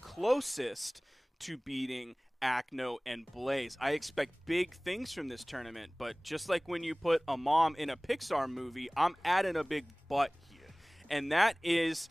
closest to beating Acno and Blaze. I expect big things from this tournament, but just like when you put a mom in a Pixar movie, I'm adding a big butt here. And that is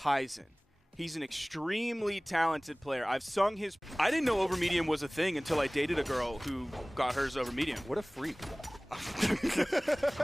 Heisen. He's an extremely talented player. I've sung his. I didn't know over medium was a thing until I dated a girl who got hers over medium. What a freak.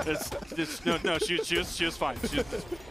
this, this, no, no, she, she, was, she was fine. She,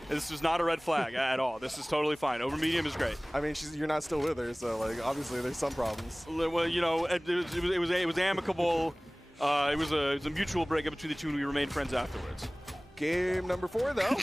this was not a red flag at all. This is totally fine. Over medium is great. I mean, she's, you're not still with her, so like obviously there's some problems. Well, you know, it, it, was, it was it was amicable. Uh, it was a it was a mutual breakup between the two, and we remained friends afterwards. Game number four, though.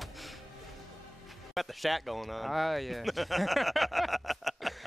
Got the Shaq going on. Ah, yeah.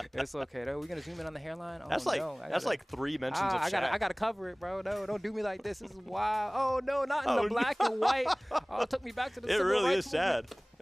it's okay though. We're gonna zoom in on the hairline. Oh, that's like no. I that's gotta- like three mentions Ah, of Shaq. I gotta, I gotta cover it, bro. No, don't do me like this. This is wild. Oh no, not in Oh, the black and white. Oh, it took me back to the. it civil really rights is sad.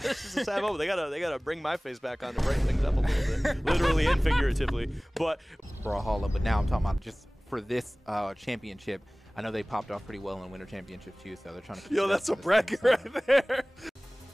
this is a sad moment. They gotta they gotta bring my face back on to brighten things up a little bit, literally and figuratively. But Brawlhalla, but now I'm talking about just for this uh, championship. I know they popped off pretty well in Winter Championship too, so they're trying to. Keep yo, that's a for bracket right time.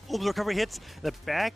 There. the recovery hits the back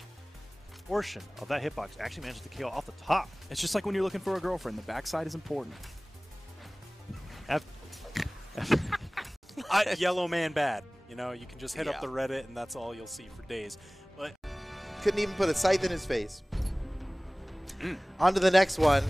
portion of that hitbox. Actually manages to KO off the top. It's just like when you're looking for a girlfriend. The backside is important. F- I, yellow man bad. You know, you can just hit Yeah. up the Reddit and that's all you'll see for days. But Couldn't even put a scythe in his face. Mm. On to the next one.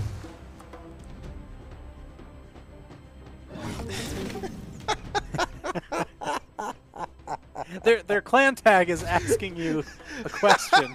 Their their clan tag is asking you a question.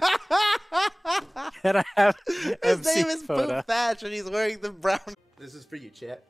and I have His MC name is photo. Poop Thatch, and he's wearing the brown. This is for you, Chet.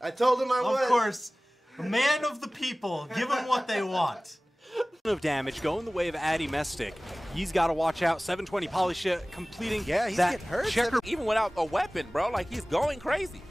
I told him I would. Of course, a man of the people, give them what they want. of damage going the way of Addy Mestic. He's got to watch out. 720 polish uh, completing Yeah, he's that getting hurt. checker. Even without a weapon, bro, like he's going crazy.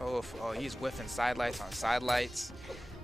Oh, oh, he's whiffing sidelights on side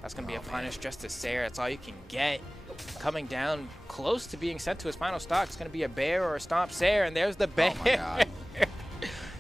lights. That's gonna be Oh, a punish just to Sarah. That's all you can get. Coming down close to being sent to his final stock. It's gonna be a bear or a stomp Sarah, and there's the bear. Oh my god.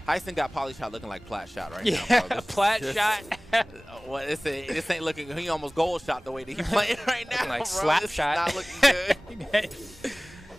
Heisen got poly shot looking like plat shot right yeah, now. bro. This is plat just- shot. Uh, well, this ain't, this ain't looking. He almost goal shot the way that he's playing right now. Looking like bro. slap This shot. Not looking good.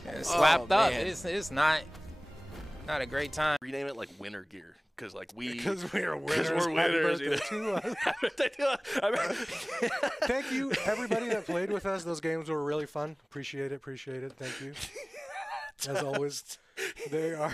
And slapped oh, up. It's, it's not not a great time. Rename it like winter gear because like we Because we're because winners. we're Happy winners. you know? to us. Thank you, everybody that played with us. Those games were really fun. Appreciate it. Appreciate it. Thank you. As always, they are.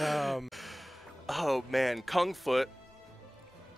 um, oh man, Kung Foot,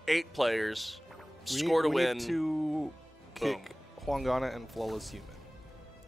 eight players, we score to we win. Need to kick Huangana and Flawless Human.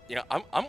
Yeah, I'm. I'm.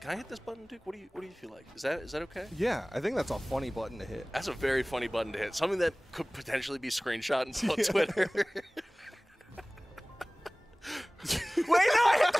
Can I hit this button, Duc? What do you What do you feel like? Is that Is that okay? Yeah, I think that's a funny button to hit. That's a very funny button to hit. Something that could potentially be screenshot and put on Twitter. Wait, no! Look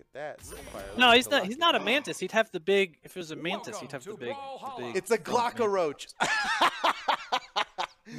at that. No, he's not. He's not a mantis. He'd have the big. If it was a mantis, he'd have the big. The big It's a Glockoroach.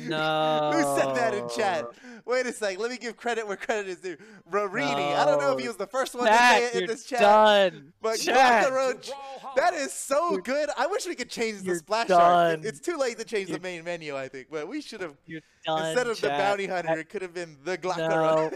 No. Who said that in chat? Wait a sec. Let me give credit where credit is due. Rorini. I don't know if he was the first one to say it in you're this chat. done. But Chat. Glockoroach, that is so good. I wish we could change the You're splash art. It's too late to change the main menu, I think. But we should have, You're done. instead of the bounty hunter, it could have been the Glockoroach.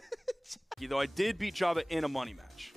No. Though I did beat Java in a money match.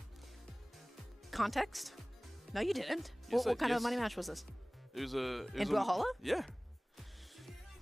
Context? No, you didn't. Yes, what what kind yes. of money match was this? It was a. It In was a- Brawlhalla? Yeah.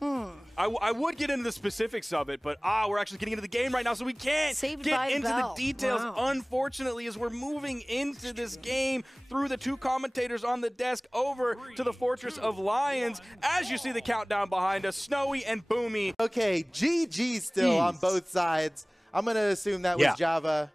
Hmm. I, w- I would get into the specifics of it, but ah, we're actually getting into the game right now, so we can't Saved get into bell. the details. Wow. Unfortunately, as we're moving into this game through the two commentators on the desk over to the Fortress of Lions, as you see the countdown behind us, Snowy and Boomie. Okay, GG still on both sides. I'm going to assume that was Java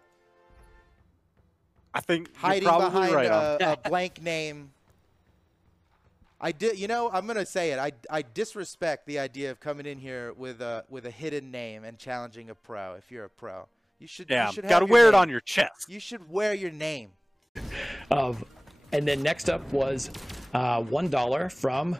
I think hiding you're probably behind right on. a, a blank name. I did, you know, I'm gonna say it. I, I disrespect the idea of coming in here with a with a hidden name and challenging a pro. If you're a pro, you should. Yeah, you should got to have wear it on your chest. You should wear your name. of and then next up was uh, one dollar from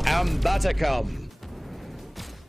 Ambaticum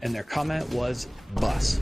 and their comment was bus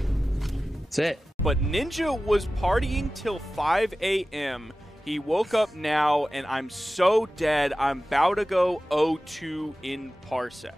that's it But Ninja was partying till 5 a.m. He woke up now, and I'm so dead. I'm about to go 0-2 in Parsec.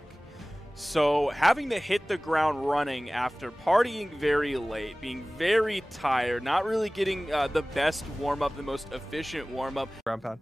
So having to hit the ground running after partying very late, being very tired, not really getting uh, the best warm up, the most efficient warm up. Ground pound.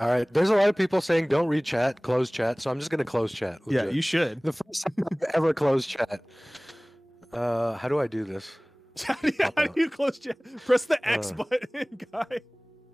All right. There's a lot of people saying don't read chat, close chat. So I'm just gonna close chat. Yeah, you should. The first time I've ever closed chat. Uh, how do I do this? How do you, how do you close chat? Press the X Uh. button, guy.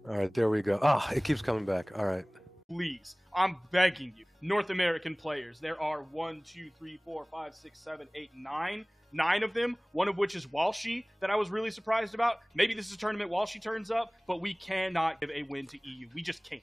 All right, there we go. Ah, it keeps coming back. All right. Please, I'm begging you. North American players. There are one, two, three, four, five, six, seven, eight, nine. Nine of them, one of which is Walshy, that I was really surprised about. Maybe this is a tournament Walshy turns up, but we cannot give a win to EU. We just can't.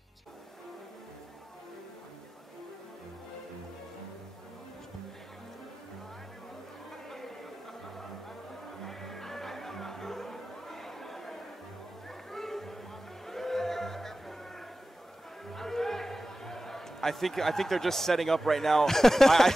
I think I think they're just setting up right now. I,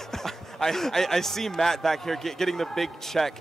I, I, I see Matt back here get, getting the big check.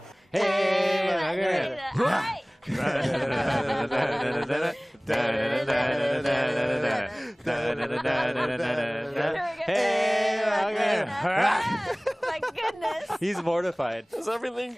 My goodness. He's mortified. Is everything?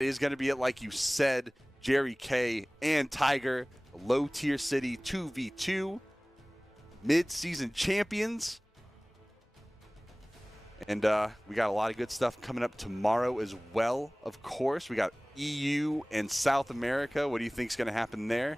Is going to be at, like you said, Jerry K and Tiger, low tier city 2v2, mid season champions. And uh, we got a lot of good stuff coming up tomorrow as well, of course. We got EU and South America. What do you think is going to happen there?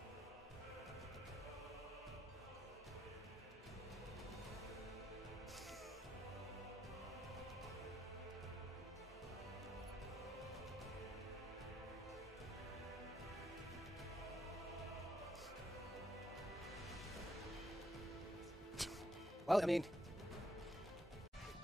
I mean,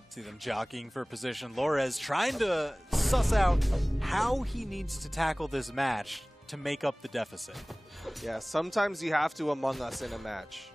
see them jockeying for position. Lores trying to suss out how he needs to tackle this match to make up the deficit. Yeah, sometimes you have to Among Us in a match.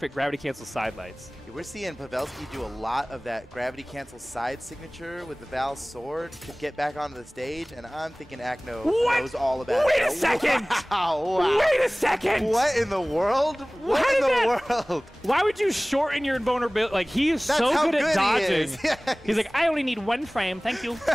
Pick gravity cancel side lights. We're seeing Pavelski do a lot of that gravity cancel side signature with the Val sword to get back onto the stage, and I'm thinking Acno What? knows all about Wait it. a second! Wow, wow. Wait a second! What in the world? What How in the that- world? Why would you shorten your invulnerability? Like he is That's so how good, good at he dodging. is. Yeah, He's like, I only need one frame, thank you.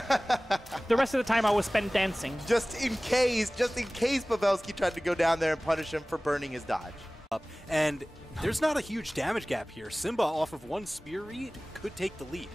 the rest of the time I will spend dancing. Just in case, just in case Pavelski tried to go down there and punish him for burning his dodge. And there's not a huge damage gap here. Simba, off of one spear read, could take the lead.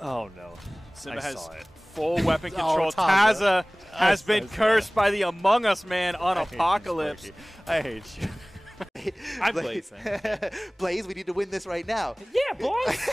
Oh no. Simba I has saw it. full weapon Oh, control. Taza. Taza has I been saw cursed by the Among Us man on I hate you, Apocalypse. I hate you. I'm Blaze. blazing. Blaze, we need to win this right now. Yeah, boys.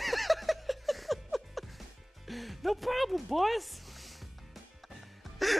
no problem, boys.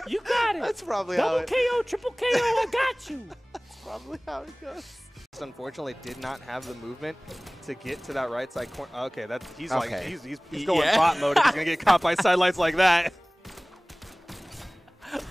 You got it. That's probably how it. Double KO, triple KO, I got you. that's probably how it goes. Unfortunately, did not have the movement to get to that right side corner. Okay, that's he's Okay. like he's he's, he's going yeah. bot mode. if He's gonna get caught by sidelights like that.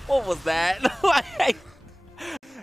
What was that?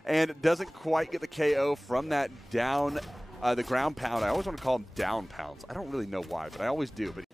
and doesn't quite get the KO from that down uh, the ground pound. I always want to call them down pounds. I don't really know why, but I always do. But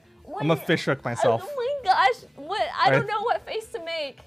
I'm a fish hook myself. Oh my gosh, what? I don't know what face to make.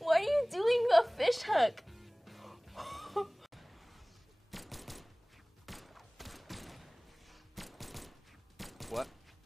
What are you doing a fish hook?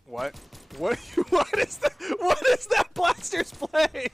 What? What? What? What is that? What is that blaster's play?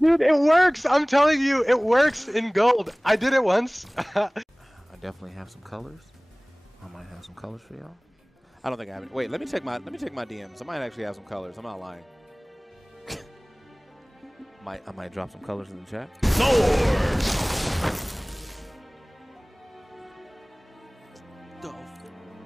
Dude, it works. I'm telling you, it works in gold. I did it once. I definitely have some colors. I might have some colors for y'all. I don't think I have it. Wait, let me check my let me check my DMs. I might actually have some colors. I'm not lying. Might I might drop some colors in the chat.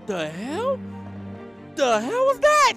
The hell? The hell was that?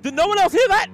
Did no one else hear that?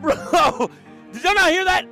Bro, did y'all not hear that?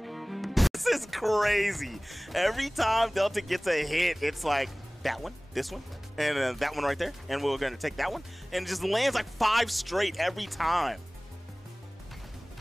This is crazy. Every time Delta gets a hit, it's like that one, this one, and uh, that one right there, and we're gonna take that one, and it just lands like five straight every time.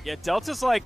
Yeah, Delta's like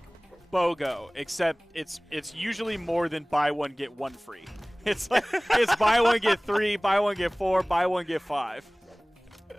BOGO, except it's it's usually more than buy one get one free. It's like it's buy one get three, buy one get four, buy one get five.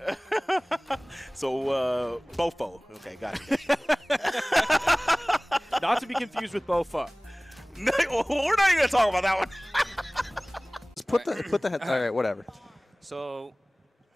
so, uh, Bofo. Okay, got it. Not to be confused with Bofa. you. We're not even gonna talk about that one. Just put the put the head. All right, whatever. So,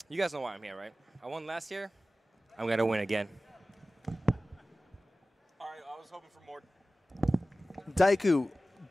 you guys know why I'm here, right? I won last year. I'm gonna win again. All right, I was hoping for more. Daiku,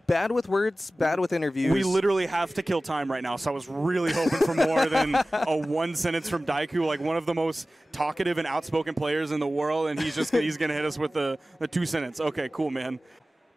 bad with words, bad with interviews. We literally have to kill time right now, so I was really hoping for more than a one sentence from Daiku, like one of the most talkative and outspoken players in the world, and he's just he's gonna hit us with the, the two sentence. Okay, cool, man.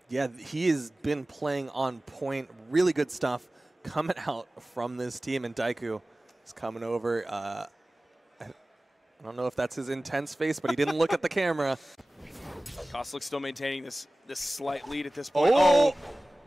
Yeah, he has been playing on point. Really good stuff coming out from this team, and Daiku is coming over. Uh, I don't know if that's his intense face, but he didn't look at the camera. Koslik still maintaining this this slight lead at this point. Oh!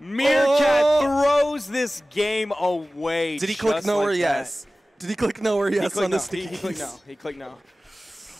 Meerkat Oh! throws this game away. Did he click just no or like yes? Did he click no or. He yes clicked on no. the sticky He, he clicked no. He clicked no.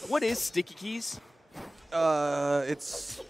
What is sticky keys? Uh, it's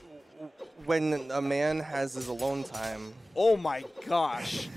when a man has his alone time. Oh my gosh.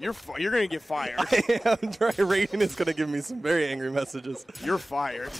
You're you're gonna get fired. I'm trying. Raiden is gonna give me some very angry messages. You're fired.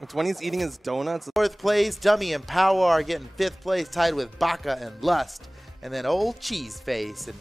It's when he's eating his donuts. Fourth place, Dummy and Power are getting fifth place, tied with Baka and Lust. And then Old Cheese Face and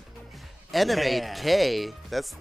Animate Yeah. K. That's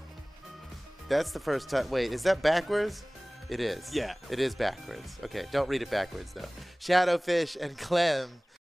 that's the first time. Wait, is that backwards? It is. Yeah. It is backwards. Okay, don't read it backwards though. Shadowfish and Clem